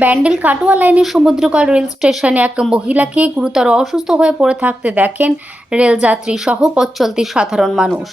ব্যান্ডেল কাটোয়া লাইনের সমুদ্রকল রেল স্টেশনে এক মহিলাকে গুরুতর অসুস্থ হয়ে পড়ে থাকতে দেখেন রেলযাত্রী সহ পথ চলতি সাধারণ মানুষ।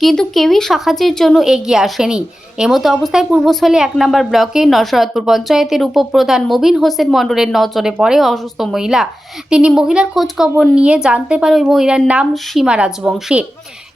কিন্তু কেউই সাহায্যের জন্য এগিয়ে আসেনি। এমতো অবস্থায় পূর্বস্থলী এক নম্বর ব্লকে নরসরাতপুর পঞ্চায়েতের উপপ্রধান মবিন হোসেন মণ্ডলের নজরে পড়ে অসুস্থ মহিলা। তিনি মহিলার খোঁজ খবর নিয়ে জানতে পারে ওই মহিলার নাম সীমা রাজবংশী।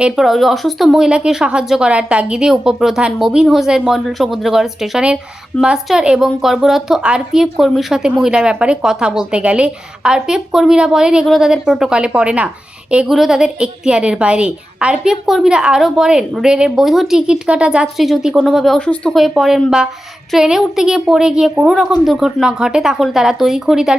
এরপর অসুস্থ মহিলাকে সাহায্য করার তাগিদে উপপ্রধান মবিন হোসেন মণ্ডল সমুদ্রগড় স্টেশনের মাস্টার এবং কর্মরত আরপিএফ কর্মীর সাথে মহিলার ব্যাপারে কথা বলতে গেলে আরপিএফ কর্মীরা বলেন, এগুলো তাদের প্রোটোকলে পড়ে না। এগুলো তাদের এখতিয়ারের বাইরে। আরপিএফ কর্মীরা আরও বলেন, রেলের বৈধ টিকিট কাটা যাত্রী যদি কোনোভাবে অসুস্থ হয়ে পড়েন বা ট্রেনে উঠতে গিয়ে পড়ে গিয়ে কোনো রকম দুর্ঘটনা ঘটে, তাহলে তারা তৈরি তার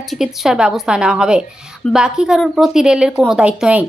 চিকিৎসার ব্যবস্থা নেওয়া হবে। বাকি কারোর প্রতি রেলের কোনো দায়িত্ব নেই।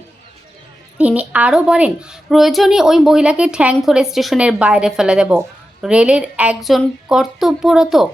তিনি আরও বলেন প্রয়োজনে ওই মহিলাকে ঠ্যাং ধরে স্টেশনের বাইরে ফেলে দেব। রেলের একজন কর্তব্যরত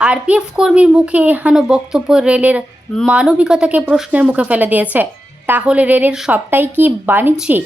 আরপিএফ কর্মীর মুখে এহানো বক্তব্য রেলের মানবিকতাকে প্রশ্নের মুখে ফেলে দিয়েছে। তাহলে রেলের সবটাই কি বাণিজ্যিক?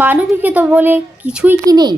মানবিকতা বলে কিছুই কি নেই?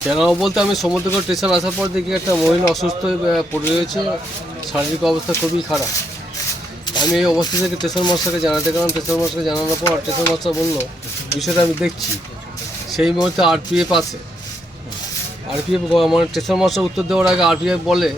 কেন বলতে আমি সমুদ্রগড় স্টেশন আসার পর দেখি একটা মহিলা অসুস্থ হয়ে পড়ে রয়েছে। শারীরিক অবস্থা খুবই খারাপ। আমি এই অবস্থা থেকে স্টেশন মাস্টারকে জানাতে গেলাম। স্টেশন মাস্টারকে জানানোর পর স্টেশন মাস্টার বলল, বিষয়টা আমি দেখছি। সেই মুহূর্তে আরপিএফ আসে আরপিএফ মানে স্টেশন মাস্টার উত্তর দেওয়ার আগে আরপিএফ বলে,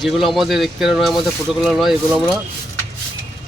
যেগুলো আমাদের এখতিয়ারে নয়, আমাদের প্রোটোকল নয়, এগুলো আমরা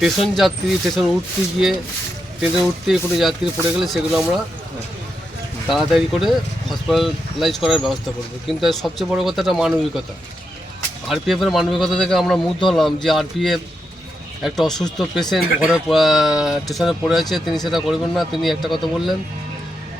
স্টেশন যাত্রী, স্টেশন উঠতে গিয়ে ট্রেনে উঠতে কোনো যাত্রী পড়ে গেলে সেগুলো আমরা তাড়াতাড়ি করে হসপিটালাইজ করার ব্যবস্থা করব। কিন্তু সবচেয়ে বড় কথাটা মানবিকতা। আরপিএফের মানবিকতা থেকে আমরা মুগ্ধ হলাম যে আরপিএফ একটা অসুস্থ পেশেন্ট ঘরে স্টেশনে পড়ে আছে, তিনি সেটা করবেন না, তিনি একটা কথা বললেন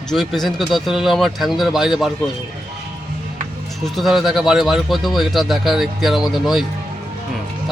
যে ওই পেশেন্টকে দরকার হলে আমরা ঠ্যাং ধরে বাইরে বার করে দেবো। সুস্থ থাকলে তাকে বাইরে বার করে দেবো, এটা দেখার এখতিয়ার আমাদের নয়।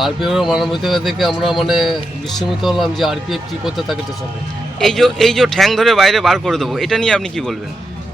আরপিএফের মানবিকতা থেকে আমরা মানে বিস্মিত হলাম যে আরপিএফ কী করতে থাকে স্টেশনে এই যে এই যে ঠ্যাং ধরে বাইরে বার করে দেবো এটা নিয়ে আপনি কি বলবেন?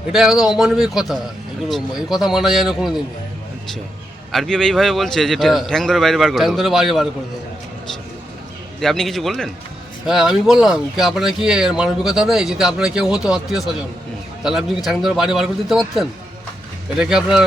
এটা একদম অমানবিক কথা। এগুলো এই কথা মানা যায় না কোনো দিন আচ্ছা আরপিএফ এইভাবে বলছে যে হ্যাঁ। ঠ্যাং ধরে বাইরে বার করে দেবো? ধরে বাইরে বার করে দেবো। আচ্ছা। আপনি কিছু বললেন? হ্যাঁ আমি বললাম কি আপনার কি মানবিকতা নেই? যদি আপনার কেউ হতো আত্মীয় স্বজন তাহলে আপনি কি ঠ্যাং ধরে বাইরে বার করে দিতে পারতেন? এটা কি আপনার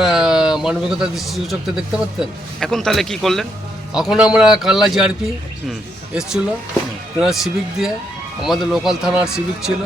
মানবিকতা দৃষ্টিচোখতে দেখতে পারতেন? এখন তাহলে কি করলেন? এখন আমরা কাল্লা জিআরপি এসছিল। তেনার সিভিক দিয়ে আমাদের লোকাল থানার সিভিক ছিল।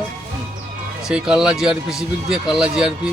সেই কাল্লা জিআরপি সিভিক দিয়ে কাল্লা জিআরপি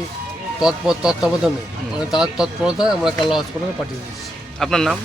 তৎপর তত্ত্বাবধানে মানে তার তৎপরতায় আমরা কাল্লা হসপিটালে পাঠিয়ে দিচ্ছি আপনার নাম?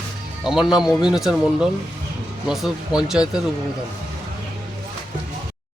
আমার নাম অভিন হোসেন মণ্ডল নসব পঞ্চায়েতের উপপ্রধান।